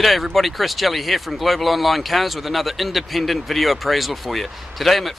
G'day everybody, Chris Jellie here from Global Online Cars with another independent video appraisal for you. Today I'm at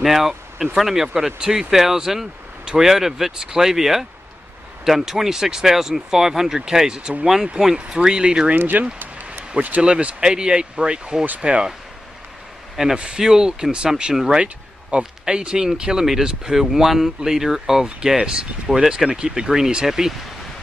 Now, in front of me I've got a 2000 Toyota Vitz Clavia, done 26,500 Ks. It's a 1.3 litre engine, which delivers 88 brake horsepower and a fuel consumption rate of 18 kilometres per one litre of gas. Boy, that's going to keep the greenies happy.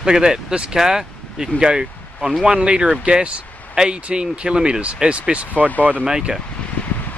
Look at that. This car, you can go on one litre of gas, 18 kilometres, as specified by the maker.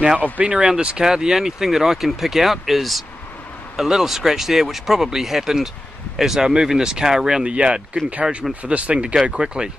Now, I've been around this car. The only thing that I can pick out is a little scratch there, which probably happened as they were moving this car around the yard. Good encouragement for this thing to go quickly.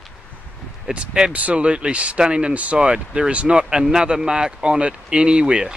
It's absolutely stunning inside. There is not another mark on it anywhere.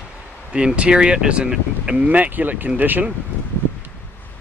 The interior is in immaculate condition.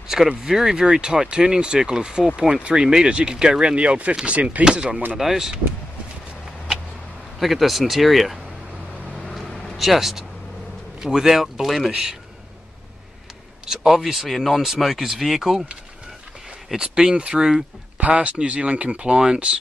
It's got a very, very tight turning circle of 4.3 metres. You could go around the old 50 cent pieces on one of those. Look at this interior. Just without blemish. It's obviously a non-smoker's vehicle. It's been through past New Zealand compliance.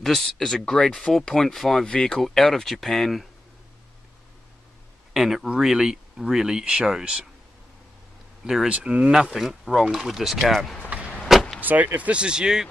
This is a grade 4.5 vehicle out of Japan and it really, really shows. There is nothing wrong with this car. So if this is you,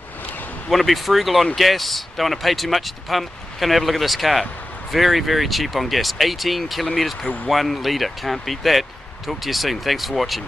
want to be frugal on gas, don't want to pay too much at the pump, come and have a look at this car. Very, very cheap on gas. 18 kilometres per one litre. Can't beat that. Talk to you soon. Thanks for watching.